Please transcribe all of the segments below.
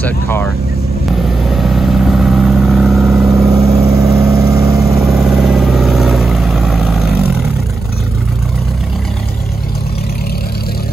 concept car.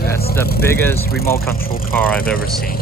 That's the biggest remote control car I've ever seen.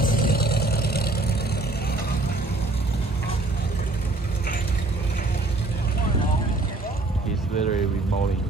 He's literally remoting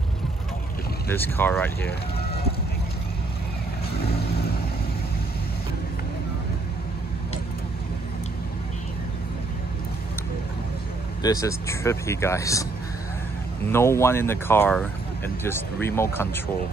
this car right here. This is trippy guys. No one in the car and just remote control.